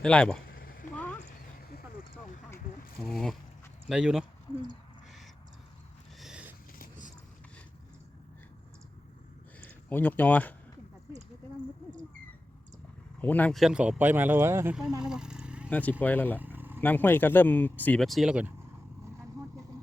ได้ไล่บ่บ่ที่ปลาหลุดสองสามตัวอ๋อได้อยู่เนาะอืมโอ้ยยกยออะเป็นปลาทืดอยู่แต่ว่ามันมืดโอ้น้ำเคียนเขาปล่อยมาแล้ววะไปมาแล้วบ่น่าสิปล่อยแล้วล่ะ น้ำห้วยก็เริ่มสีแบบสีแล้วก่อนมันกันฮอดเยอะจัง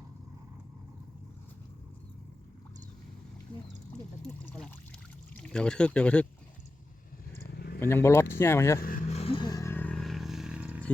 นี่เป็นปลาทืดกันก็ละเดี๋ยวกระทึกเดี๋ยวกระทึก มันยังบลอดขี้หญ้ามาใช่ไหมขี้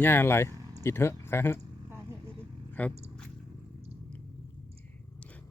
หญ้าอะไรติดเหอะขาเหอะปลาเห็ดเลยดิ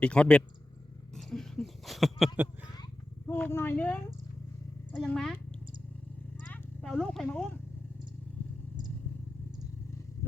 ปิกฮอตเบ็ดถูกหน่อยนึงเอายังมาไปเอาลูกใครมาอุ้ม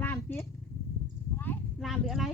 ลานจิตลานหรืออะไร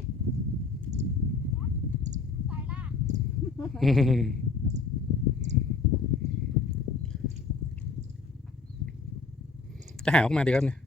จะหาออกมาดีครับเนี่ย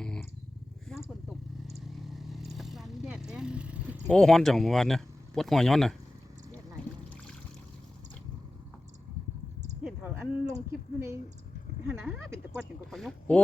อืมอ๋อย่าฝนตกวันนี้แดดแดงโอ้ฮ้อนจังเมื่อวานเนี่ยปวดหัวย้อนน่ะแดดไหลมาเห็นเขาอันลงคลิปอยู่ในฮะนะเป็นตะกรวดเป็นกดเขายกโอ้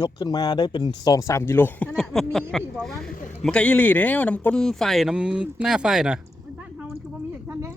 ยกขึ้นมาได้เป็นสองสามกิโลนั่นแหละมันมีที่บอกว่ามันเกิดจากมันก็อีหลีเนี่ยน้ำก้นไฟน้ำหน้าไฟนะมันบ้านเฮามันคือว่ามีอย่างนั้นเด้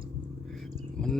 มัน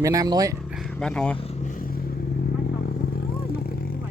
แม่น้ำน้อย บ้านเขาอะ บ้านเขาโอ้ยยกเป็นไหว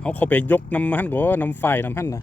เขาเขาไปยกน้ำมันก็น้ำไฟน้ำมันนะ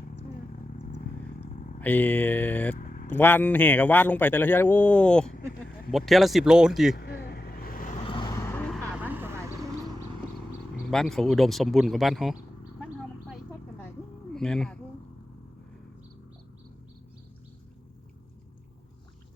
เออไอ้วานแห่กับวานลงไปแต่ละเทียโอ้บดเทียละสิบโลจริงเออมีขาบ้านเขาหลายประเทศบ้านเขาอุดมสมบูรณ์กว่าบ้านเขาบ้านเฮามันไปชดกันหลายเด้แม่นขาเด้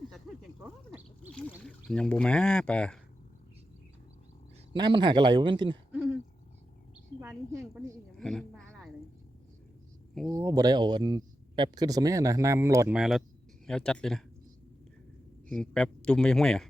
แต่เธอจังก็มันก็ไม่เห็นมันยังบ่มาป่ะน้ำมันหากระไหลวะเป็นตินอืม บ้านนี้แห้งปานนี้อีกอย่างมันมาหลายเลยโอ้บ่ได้เอาอันแป๊บขึ้นสมัยนะน้ำหลอดมาแล้วแล้วจัดเลยนะแป๊บจุ่มไม่ห้วยอะ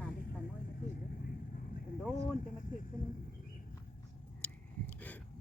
ตามไปตามน้อยมาถึกเลยเป็นโดนจะมาถึกกันง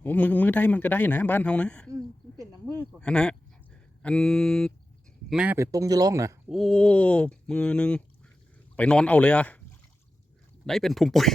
โอ้มือมือได้มันก็ได้นะ บ้านเฮานะอืมมันเป็นน้ำมือก่อนอันนะ อันหน้าไปตรงอยี่ร้องนะโอ้ มือหนึง ไปนอนเอาเลยอะได้เป็นถุงปุ๋ย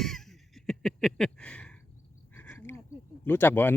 หน้าถึกรู้จักบ่อัน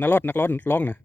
นักรอดนักร้อนร้องนะ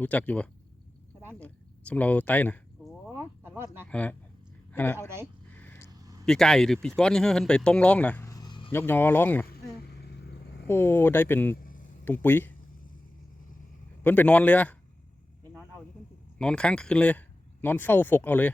รู้จักอยู่บ่ไปบ้านเด็กสำเราไต้นะโอ้ตลอดนะฮะฮะเอาได้ปีไก่หรือปีก้อนนี่เฮ้ยเพิ่นไปตรงร้องนะยกยอร้องนะเออโอ้ ได้เป็นถุงปุ๋ยเพิ่นไปนอนเลยอะ ไปนอนเอาอยู่ค นสินอนค้างคืนเลย นอนเฝ้าฝกเอาเลย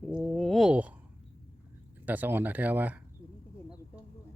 โอ้แต่สะอ่อนอะแท้ว่าทีนี้ก็เห็นเอาไปต้มด้วย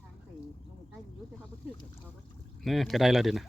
ทางไปลงไปใต้ดินรู้จะเขาไปถึกกับเขาก็นี่ก็ได้แล้วเดี๋ยวนะ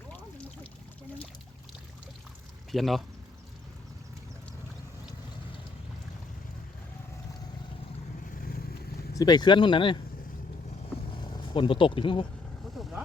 โอ้ยยังมาถึกแค่นั้นเพี้ยนเนาะสิไปเคลื่อนหุ่นนั้นเลยฝนบ่ตกอยู่โอ้บ่ถูกเหรอ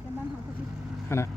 แค่บ้านเขาก็ที่อันน่ะ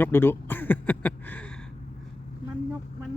ยกยกดูดู มันยกมัน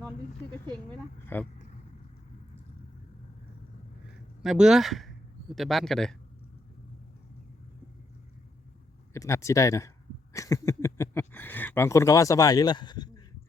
นอนดิคือกระเชงไว้นะน่าเบื่ออยู่แต่บ้านกันเลยอึดอัดสิได้นะ บางคนก็ว่าสบายเลยล่ะ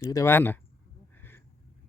อยู่แต่บ้านนะ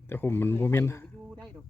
แต่ผมมันโมเมนอยู่ได้ดอก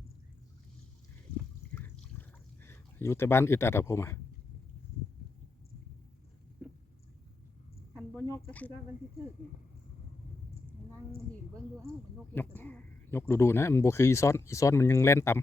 อยู่แต่บ้านอึดอัดอะผมอะ นบ่ยกก็คือว่ามันที่ถึกนี่นั่งยืนเบิ่งดูเอ้ามันยกเยอะก็ได้วะยกดูดูๆนะ มันโบคืออีซ้อน อีซ้อนมันยังเล่นต่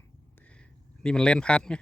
ำนี่มันเล่นพัดไง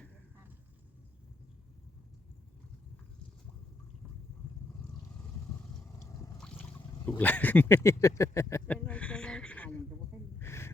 ดูแลเรื่อยๆเรื่อยๆขาอย่างจะบ่เป็น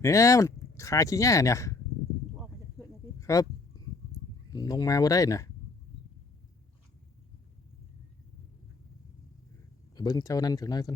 เนี่ยมันขาขี้แง่เนี่ยออกมาจากเพื่อนนะพี่ลงมาบ่ได้นะไป เบิ้งเจ้านั่นจักหน้อยก่อน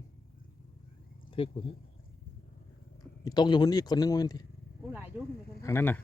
เทือกบุมีตรงอยู่หุ่นอีกคนนึงวันทีอู้หลายอยุ่งมีคนทางนั้นน่ะ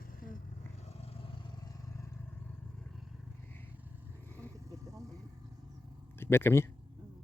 ต้องเก็บๆไปห้องนี้บ็ดก็มีอืม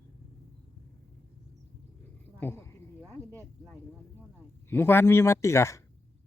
ร้านบอกกินดีวะเด็ดไหลเลยวันเท่าไหร่เมื่อวานมีมาติกอะ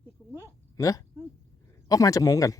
ติดถุงเมื่อออกมาจากโมงกัน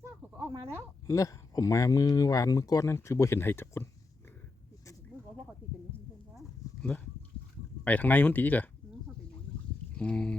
เจ้าเขาก็ออกมาแล้วเลอผมมามือวานมือก้อนนั่นคือบ่เห็นใครจักคน มือเขาไปทางในมันตีกะอืมเขาเป็นไหนเนี่ยอืม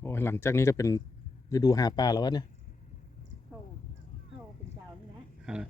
โอ้ยหลังจากนี้ก็เป็นฤดูหาปลาแล้ววะเนี่ยเขาเขาเป็นเจ้านี่นะอ่า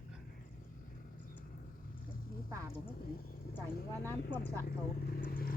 มีป่าบอกให้ถึงจ่ายนี้ว่าน้ำท่วมสระเขา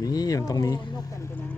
นี่มันต้องมีโยกกันไปนะ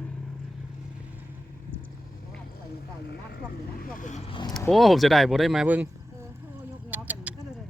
เพราะว่าเมื่อไหร่ป่าอยู่น้ำ ท่วมอยู่น้ำท่วมอยู่นะโอ้ผมจะได้บ่ได้มาเบิ่งเออเขายกล้อกันก็เลยเลย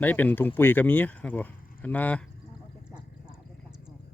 ได้เป็นถุงปุ๋ยก็มีครับบ่อันน่าน้ำเอาจะจับขาเอาจะจับออก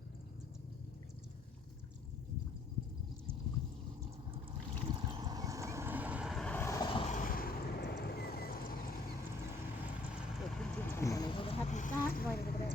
เกิดขึ้นจริงๆอะไรเขาจะทับมีก้าหน่อยก็ได้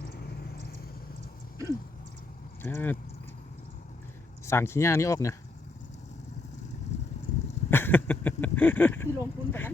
อ่าสางขี้หญ้านี่ออกเนี่ย ที่ล งทุนแบบนั้น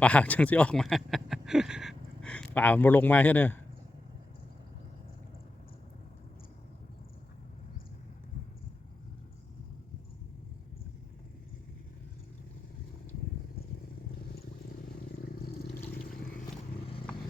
ปลาจังสิออกมาปลามันบ่ลงมาแค่เนี่ย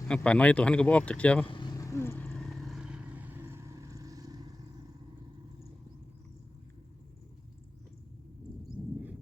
อะปลาน้อยตัวนั้นก็บออกจากเจ้าอืม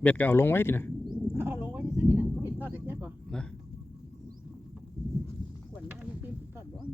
เบ็ดก็เอาลงไว้ทีนะ เอาลงไว้ที่ซื้อ นี่นะเขาเห็นตอดเด็กแค่ก่อนนะขวนหน้ามีฟิล์มตอดบ้าง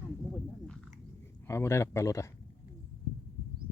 อ่านบนนั่นน่ะว่าบ่ได้หลักปลารถอะ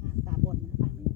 อ่านตาบนนะฟังนี้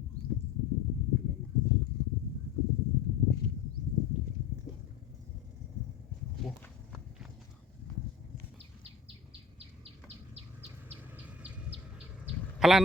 พลัน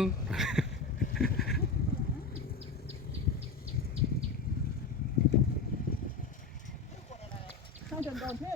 เข้าเดินโดนเพื่อ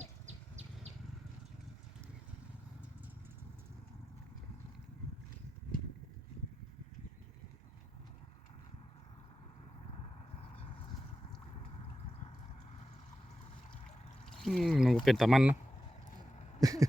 อืมมันก็เป็นตะมันเนาะ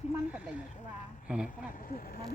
ที่มันกันได้เนี่ยแต่ว่าอานะขนาดก็ถือกันมัน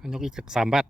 อันยกอีกสักสามบาท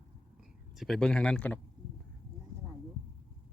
สิไปเบิ้งทางนั้นก่อนเนาะ นั่นก็หลายอยู่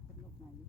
เป็นลูกหลายอยู่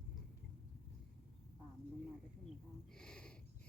ป่ามันลงมาจะขึ้นมาทาง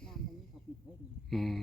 น้ำตรงนี้เขาปิดไว้ดี อืม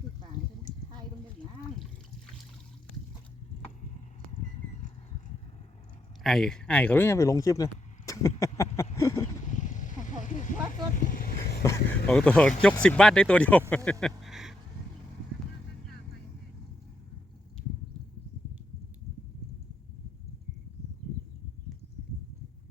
คือป่าเป็นไทยเบางเรื่องนะไอ้ไอ้เขาเรียกไปลงคลิปเนี่ยของเขาถือว่าตัวเขาตัวยกสิบบาทได้ตัวเดียว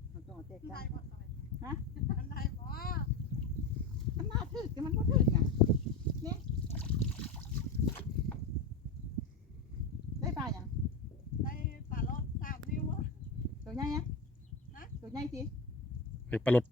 เขาต่อแจกกันได้หมดเลย ฮะ ได้หมด มันน่าถือแต่มันก็ถือไงเนี่ยได้ปลาอย่าง ได้ปลาลดสามนิ้วอะ ตัวใหญ่ยังฮะตัวใหญ่สิไปปลารถ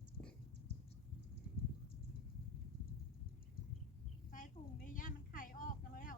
ใส่ถุงนี่ย่ามันไข่ออกกันเลยเอา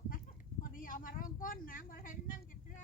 พอดีเอามาร่องก้นน้ำมาให้นั่งจะเชื่อ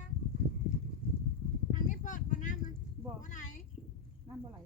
ทางนี้เปิดบนน้ำมันบอกบนไหนน้ำบ่ไหล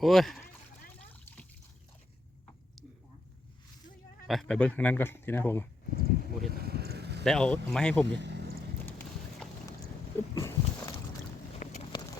โอ้ย ไปไปเบิ้งทางนั้นก่อนที่หน้าผมได้เอามาให้ผมดิ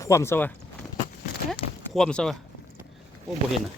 คว่ำซะวะคว่ำซะวะโอ้บ่เห็นอะ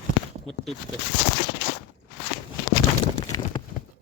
มุดตึ๊บเลย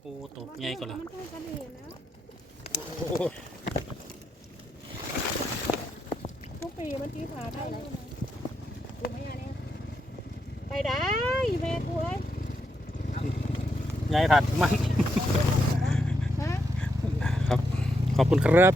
โอ้ตกใหญ่ก่อนละโอ้โหทุกปีมื่อกี้ผ่าได้ไหมอันนี้ ไปได้แม่กูเอ้ย ยายผัดมันครับ ขอบคุณครับ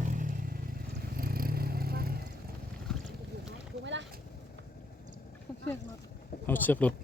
เอาเชือกหลุด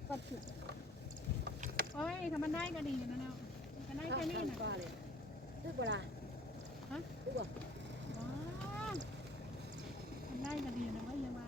โอ้ยทำมันได้ก็ดีอยู่นะเนาะมันได้แค่นี้นะตึกเวลาฮะตึกว่ามัได้ก็ดีนะว่ายังไง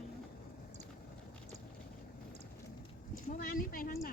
เมื่อวานนี้ไปทางไหน